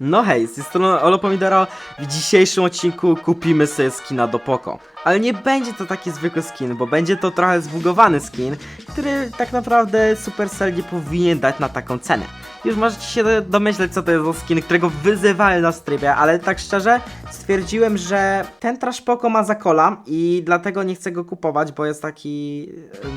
No hej, z tej strony Olo Pomidoro. W dzisiejszym odcinku kupimy sobie skina do Poko. Ale nie będzie to taki zwykły skin, bo będzie to trochę zbugowany skin, który tak naprawdę Supercell nie powinien dać na taką cenę. Już możecie się domyśleć, co to jest za skin, którego wyzywałem na strybie, ale tak szczerze stwierdziłem, że ten trash Poko ma zakola i dlatego nie chcę go kupować, bo jest taki,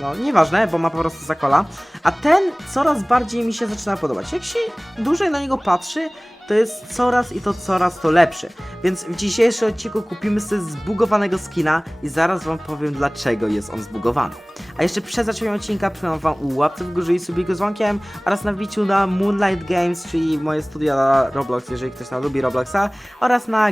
no nieważne, bo ma po prostu zakola. A ten coraz bardziej mi się zaczyna podobać. Jak się dłużej na niego patrzy, to jest coraz i to coraz to lepszy. Więc w dzisiejszym odcinku kupimy sobie zbugowanego skina i zaraz wam powiem dlaczego jest on zbugowany. A jeszcze przed zaczątkiem odcinka przypominam wam łapce w górze i subiku z dzwonkiem oraz na wbiciu na Moonlight Games, czyli moje studia na Roblox, jeżeli ktoś tam lubi Robloxa oraz na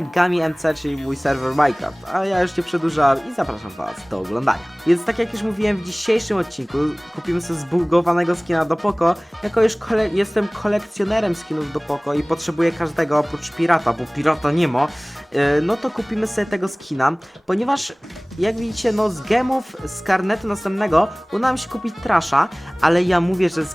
Gami MC, czyli mój serwer Minecraft. A ja już nie przedłużam i zapraszam was do oglądania. Więc tak jak już mówiłem w dzisiejszym odcinku kupimy sobie zbugowanego skina do Poko, jako już kole jestem kolekcjonerem skinów do Poko i potrzebuję każdego oprócz pirata, bo pirata nie ma, yy, no to kupimy sobie tego skina, ponieważ jak widzicie, no z gemów z karnetu następnego udało mi się kupić trasza, ale ja mówię, że z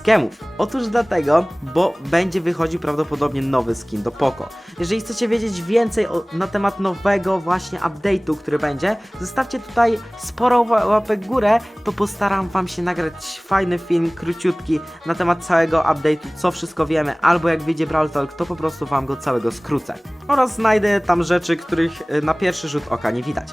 gemów. Otóż dlatego, bo będzie wychodził prawdopodobnie nowy skin do Poko. Jeżeli chcecie wiedzieć więcej o, na temat nowego właśnie update'u, który będzie, zostawcie tutaj sporo ła- łapek górę, to postaram wam się nagrać fajny film, króciutki na temat całego update'u, co wszystko wiemy, albo jak wyjdzie Brawl Talk, to po prostu wam go całego skrócę. Oraz znajdę tam rzeczy, których y, na pierwszy rzut oka nie widać.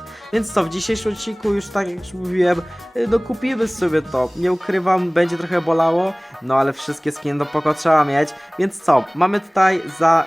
Więc co, w dzisiejszym odcinku już tak jak już mówiłem, y, no kupimy sobie to. Nie ukrywam, będzie trochę bolało, no ale wszystkie skiny do poko trzeba mieć. Więc co, mamy tutaj za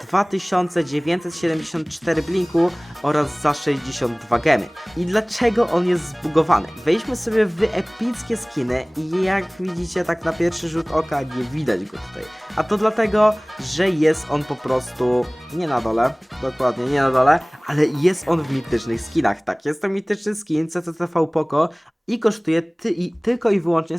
2974 blinku oraz za 62 gemy. I dlaczego on jest zbugowany? Wejdźmy sobie w epickie skiny i jak widzicie tak na pierwszy rzut oka nie widać go tutaj. A to dlatego, że jest on po prostu nie na dole, dokładnie nie na dole, ale jest on w mitycznych skinach. Tak, jest to mityczny skin CCTV Poco i kosztuje ty i, tylko i wyłącznie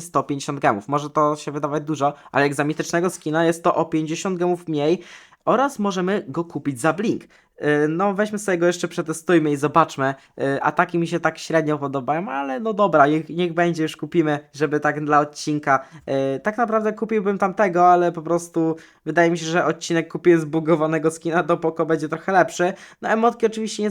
150 gemów. Może to się wydawać dużo, ale jak za mitycznego skina jest to o 50 gemów mniej oraz możemy go kupić za blink. Yy, No, weźmy sobie go jeszcze, przetestujmy i zobaczmy. Yy, Ataki mi się tak średnio podobają, ale no dobra, niech, niech będzie, już kupimy, żeby tak dla odcinka. Yy, Tak naprawdę kupiłbym tamtego, ale po prostu wydaje mi się, że odcinek kupiłem zbugowanego skina do Poko będzie trochę lepszy. No, emotki oczywiście nie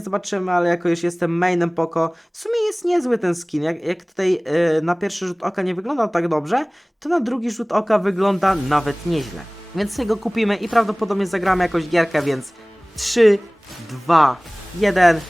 zobaczymy, ale jako już jestem mainem Poko, w sumie jest niezły ten skin. Jak, jak tutaj na pierwszy rzut oka nie wyglądał tak dobrze, to na drugi rzut oka wygląda nawet nieźle. Więc sobie go kupimy i prawdopodobnie zagramy jakąś gierkę, więc 3, 2, 1.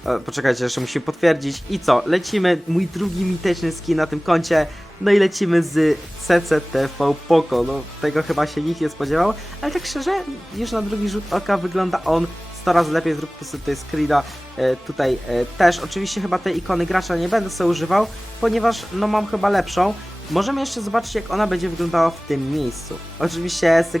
E, Poczekajcie, jeszcze musimy potwierdzić. I co? Lecimy. Mój drugi mityczny skin na tym koncie. No i lecimy z CCTV Poco. No tego chyba się nikt nie spodziewał. Ale tak szczerze, już na drugi rzut oka wygląda on 100 razy lepiej. Zrób sobie tutaj screena e, tutaj e, też. Oczywiście chyba tej ikony gracza nie będę sobie używał, ponieważ no mam chyba lepszą. Możemy jeszcze zobaczyć jak ona będzie wyglądała w tym miejscu. Oczywiście jestem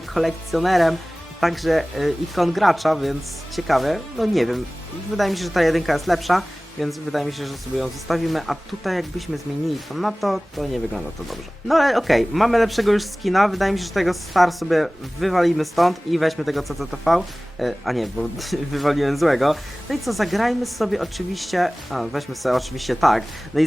kolekcjonerem także y, ikon gracza, więc ciekawe. No nie wiem, wydaje mi się, że ta jedynka jest lepsza, więc wydaje mi się, że sobie ją zostawimy, a tutaj jakbyśmy zmienili to na to, to nie wygląda to dobrze. No ale okej, mamy lepszego już skina, wydaje mi się, że tego Star sobie wywalimy stąd i weźmy tego CCTV, y, a nie, bo wywaliłem złego. No i co, zagrajmy sobie oczywiście, a weźmy sobie oczywiście tak, no i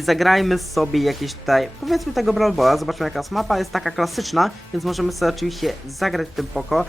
zagrajmy sobie jakieś tutaj, powiedzmy tego Brawl zobaczmy jaka jest mapa, jest taka klasyczna, więc możemy sobie oczywiście zagrać tym poko.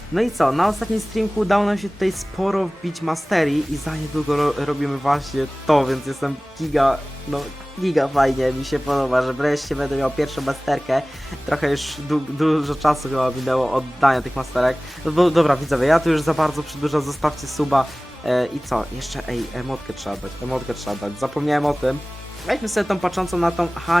No i co, na ostatnim streamku udało nam się tutaj sporo wbić masterii i za niedługo ro robimy właśnie to, więc jestem giga, no giga fajnie, mi się podoba, że wreszcie będę miał pierwszą masterkę. Trochę już du dużo czasu chyba minęło od oddania tych masterek. No bo dobra widzowie, ja tu już za bardzo przedłużam, zostawcie suba. E, I co, jeszcze ej, emotkę trzeba dać, emotkę trzeba dać, zapomniałem o tym. Weźmy sobie tą patrzącą na tą, aha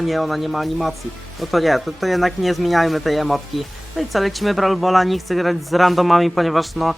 nie, ona nie ma animacji. No to nie, to, to jednak nie zmieniajmy tej emotki. No i co, lecimy Brawl Balla, nie chcę grać z randomami, ponieważ no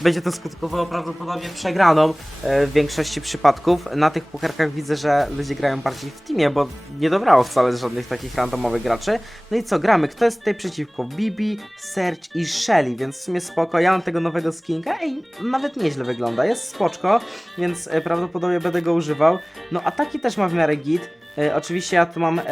będzie to skutkowało prawdopodobnie przegraną e, w większości przypadków. Na tych pucharkach widzę, że ludzie grają bardziej w teamie, bo nie dobrało wcale żadnych takich randomowych graczy. No i co, gramy? Kto jest tutaj przeciwko? Bibi, Serge i Shelly, więc w sumie spoko. Ja mam tego nowego skinka, ej, nawet nieźle wygląda, jest spoczko, więc e, prawdopodobnie będę go używał. No ataki też ma w miarę git. E, oczywiście ja tu mam e,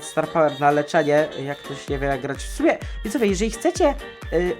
Star Power na leczenie, jak ktoś nie wie jak grać w sumie. I sobie, jeżeli chcecie e,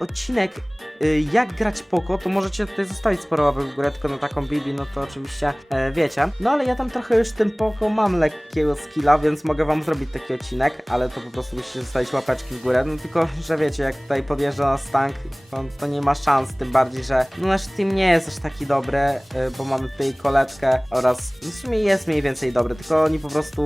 odcinek e, jak grać Poko, to możecie tutaj zostawić sporo łapek w górę, tylko na taką Bibi, no to oczywiście e, wiecie. No ale ja tam trochę już tym Poko mam lekkiego skilla, więc mogę wam zrobić taki odcinek, ale to po prostu musicie zostawić łapeczki w górę, no tylko, że wiecie, jak tutaj podjeżdża nas tank, to, to nie ma szans, tym bardziej, że no nasz team nie jest aż taki dobry, e, bo mamy tutaj koletkę oraz w sumie jest mniej więcej dobry, tylko oni po prostu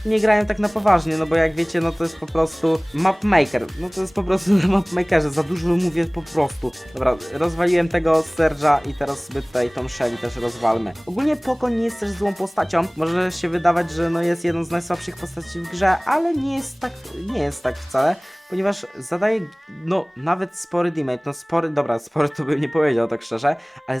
nie grają tak na poważnie, no bo jak wiecie, no to jest po prostu mapmaker, no to jest po prostu na mapmakerze, za dużo mówię po prostu. Dobra, rozwaliłem tego Serge'a i teraz sobie tutaj tą Shelly też rozwalmy. Ogólnie Poko nie jest też złą postacią, może się wydawać, że no jest jedną z najsłabszych postaci w grze, ale nie jest tak, nie jest tak wcale, ponieważ zadaje, no nawet spory damage, no spory, dobra, spory to bym nie powiedział tak szczerze, ale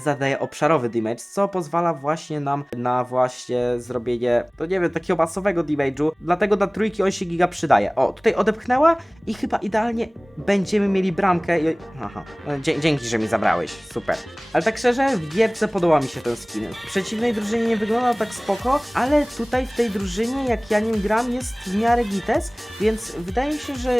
zadaje obszarowy damage, co pozwala właśnie nam na właśnie zrobienie, to nie wiem, takiego masowego damage'u, dlatego na trójki on się giga przydaje. O, tutaj odepchnęła i chyba idealnie będziemy mieli bramkę i... Aha, no, dzięki, że mi zabrałeś, super. Ale tak szczerze, w gierce podoba mi się ten skin. W przeciwnej drużynie nie wygląda tak spoko, ale tutaj w tej drużynie, jak ja nim gram, jest w miarę gites, więc wydaje mi się, że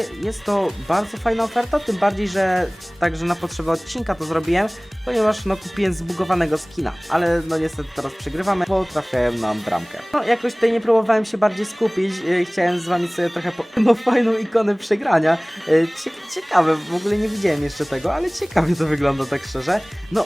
jest to bardzo fajna oferta, tym bardziej, że także na potrzeby odcinka to zrobiłem, ponieważ no kupiłem zbugowanego skina, ale no niestety teraz przegrywamy, bo trafiałem nam bramkę. No jakoś tutaj nie próbowałem się bardziej skupić, yy, chciałem z wami sobie trochę po... No fajną ikonę przegrania, cie ciekawe, w ogóle nie widziałem jeszcze tego, ale ciekawie to wygląda tak szczerze. No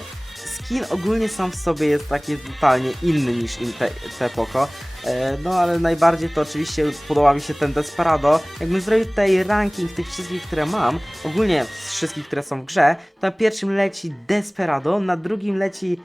skin ogólnie sam w sobie jest taki totalnie inny niż in te, te. E, no ale najbardziej to oczywiście podoba mi się ten Desperado. Jakbym zrobił tutaj ranking tych wszystkich, które mam, ogólnie wszystkich, które są w grze, to na pierwszym leci Desperado, na drugim leci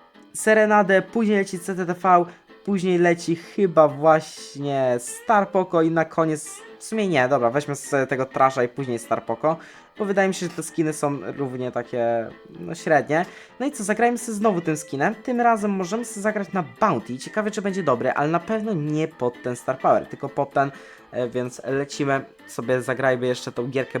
Serenade, później leci CTTV, później leci chyba właśnie Star Poco i na koniec, w sumie nie, dobra, weźmy z tego Trasha i później Star Poco, bo wydaje mi się, że te skiny są równie takie, no średnie. No i co, zagrajmy sobie znowu tym skinem, tym razem możemy sobie zagrać na Bounty, ciekawe czy będzie dobry, ale na pewno nie pod ten Star Power, tylko pod ten, e, więc lecimy sobie, zagrajmy jeszcze tą gierkę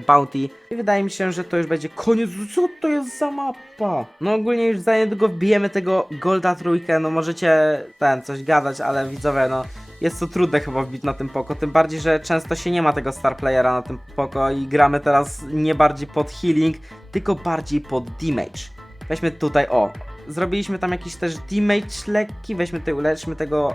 Bounty. I wydaje mi się, że to już będzie koniec, co to jest za mapa? No ogólnie już za niedługo wbijemy tego Golda trójkę, no możecie ten, coś gadać, ale widzowie, no jest to trudne chyba wbić na tym poko, tym bardziej, że często się nie ma tego star playera na tym poko i gramy teraz nie bardziej pod healing, tylko bardziej pod damage. Weźmy tutaj, o, zrobiliśmy tam jakiś też damage lekki, weźmy tutaj, uleczmy tego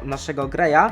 naszego Greya.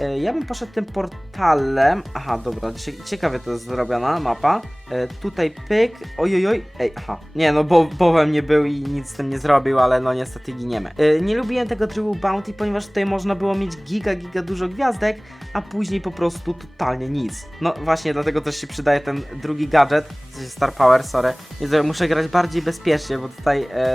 E, Ja bym poszedł tym portalem. Aha, dobra, cie- ciekawie to jest zrobiona mapa. E, tutaj pyk. Ojojoj. Ej, aha. Nie, no bo Bowem nie był i nic z tym nie zrobił, ale no niestety giniemy. E, nie lubiłem tego trybu Bounty, ponieważ tutaj można było mieć giga, giga dużo gwiazdek, a później po prostu totalnie nic. No właśnie, dlatego też się przydaje ten drugi gadżet, Star Power, sorry. Ja muszę grać bardziej bezpiecznie, bo tutaj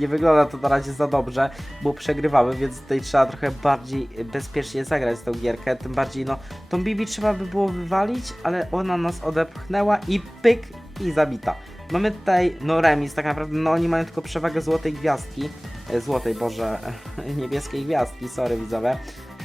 nie wygląda to na razie za dobrze, bo przegrywamy, więc tutaj trzeba trochę bardziej bezpiecznie zagrać tą gierkę. Tym bardziej, no, tą Bibi trzeba by było wywalić, ale ona nas odepchnęła i pyk i zabita. Mamy tutaj, no remis, tak naprawdę, no oni mają tylko przewagę złotej gwiazdki, e, złotej, boże, niebieskiej gwiazdki, sorry widzowie.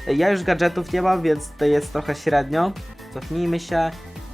Ja już gadżetów nie mam, więc tutaj jest trochę średnio. Cofnijmy się.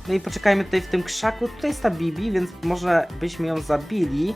No i poczekajmy tutaj w tym krzaku. Tutaj jest ta Bibi, więc może byśmy ją zabili.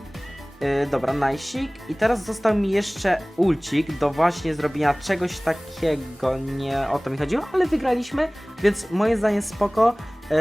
Yy, dobra, najsik. I teraz został mi jeszcze ulcik do właśnie zrobienia czegoś takiego. Nie o to mi chodziło, ale wygraliśmy, więc moje zdanie spoko. Yy,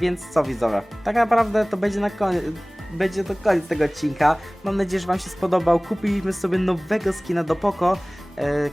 więc co widzowie? Tak naprawdę to będzie na koniec. Będzie to koniec tego odcinka. Mam nadzieję, że Wam się spodobał. Kupiliśmy sobie nowego skina do Poko, yy,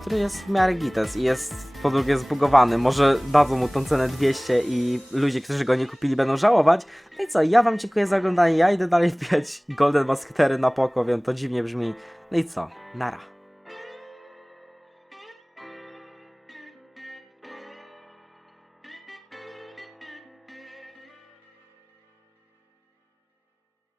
który jest w miarę gites i jest po drugie zbugowany. Może dadzą mu tą cenę 200 i ludzie, którzy go nie kupili będą żałować. No i co, ja Wam dziękuję za oglądanie. Ja idę dalej wbijać Golden Basketery na Poko, wiem, to dziwnie brzmi. No i co, nara.